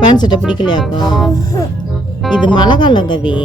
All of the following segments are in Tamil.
பேண்ட் சட்டை பிடிக்கலையாக்கும் இது மழை காலம் கவி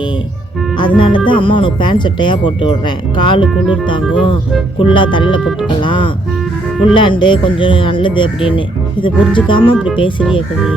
அதனால தான் அம்மா உனக்கு பேண்ட் சட்டையாக போட்டு விட்றேன். காலு குளிர் தாங்கும். குள்ளா தலையில் போட்டுக்கலாம். உள்ளாண்டு கொஞ்சம் நல்லது அப்படின்னு. இது புரிஞ்சுக்காம இப்படி பேசுறியே கவி.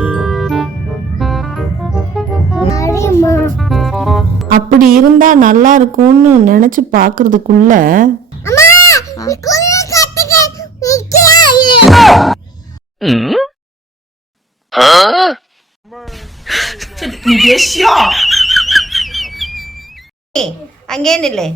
அப்படி இருந்தா நல்லா இருக்கும்னு நினைச்சு பாக்குறதுக்குள்ள அங்கே நில்லு.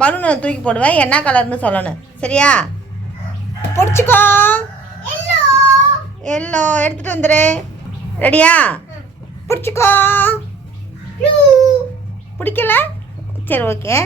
பலூனை தூக்கி போடுவேன் என்ன கலர்னு சொல்லணும். சரியா? பிடிச்சிக்கோ. எல்லோ. எடுத்துட்டு வந்துரு. ரெடியா பிடிச்சிக்கோ. ப்ளூ பிடிக்கல? சரி ஓகே.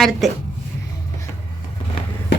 அடுத்து.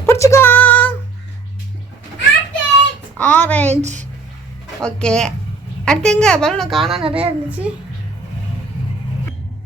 பிடிச்சிக்கோ. Orange okay. அடுத்து எங்க? பலூனை காணா நிறையா இருந்துச்சு.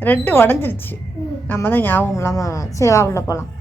ரெட்டு உடஞ்சிருச்சு. நம்ம தான் ஞாபகம் இல்லாமல் சரி வா உள்ள போகலாம்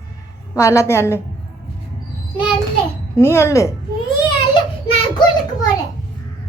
வா எல்லாத்தையும் அள்ளு. நீ அள்ளு.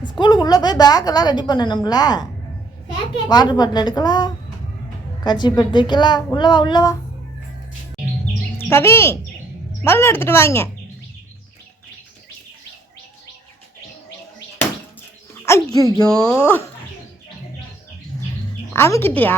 ஸ்கூலுக்கு உள்ளே போய் பேக் எல்லாம் ரெடி பண்ணணும்ல? வாட்டர் பாட்டில் எடுக்கலாம். கட்சி எடுத்து வைக்கலா உள்ளவா உள்ளவா கவி பலூன் எடுத்துட்டு வாங்க. ஐயோ அமைக்கிட்டியா?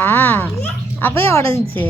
அப்பயே உடஞ்சிச்சு.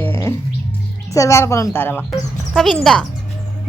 சரி வேறு பலூன் தரவா கவி இந்தா.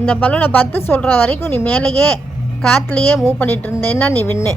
இந்த பலூனை பார்த்து சொல்கிற வரைக்கும் நீ மேலேயே காற்றுலையே மூவ் பண்ணிகிட்டு இருந்தேன்னா நீ வின்னு.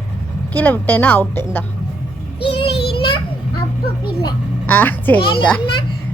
கீழே விட்டேன்னா அவுட்டு இந்தா இல்ல இல்ல அப்ப இல்ல ஆ சரி இந்தா இல்ல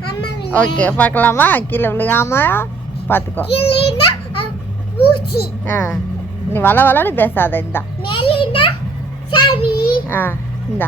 அம்மா இல்ல ஓகே பார்க்கலாமா? கீழே விழுகாம பார்த்துக்கோ. ஆ நீ வள வளன்னு பேசாத இந்தா. ஆ இந்தா.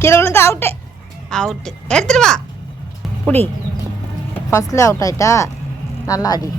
கீழே விழுந்து அவுட்டு அவுட்டு எடுத்துட்டு வா. புடி. ஃபர்ஸ்ட்ல அவுட் ஆயிட்டா நல்லா அடி.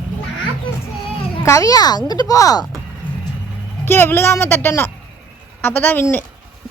கவியா இங்கிட்டு போ. கீழே விழுகாம தட்டணும். அப்போ தான் வின்னு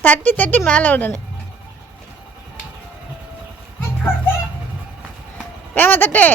தட்டி தட்டி மேலே விடணும். வேமா தட்டு.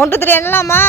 ஒன்று த்ரீ எண்ணலாமா?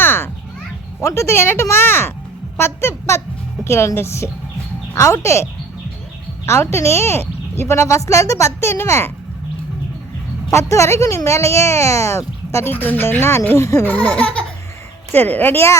ஒன்று த்ரீ எண்ணட்டுமா? பத்து பத் கீழே வந்துருச்சு அவுட்டு அவுட்டு நீ. இப்போ நான் ஃபஸ்ட்லேருந்து பத்து எண்ணுவேன். பத்து வரைக்கும் நீ மேலேயே தட்டிகிட்டு இருந்தேன்னா நீ சரி ரெடியா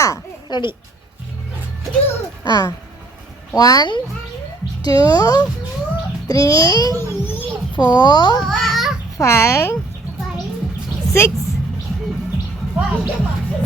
ரெடி ஆ. One two three four five six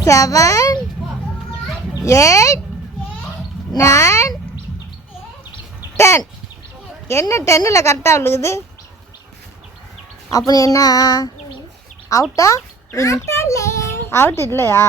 seven eight nine ten என்ன டென்னில் கரெக்டாக விழுகுது? அப்படி என்ன? அவுட்டா அவுட் இல்லையா?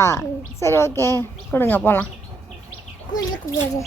சரி ஓகே கொடுங்க போகலாம்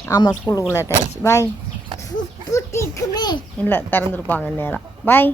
ஆமாம் ஸ்கூலுக்குள்ளே ஆயிடுச்சு. பாய் இல்லை திறந்துருப்பாங்க நேரம் பாய்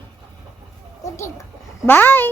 பாய்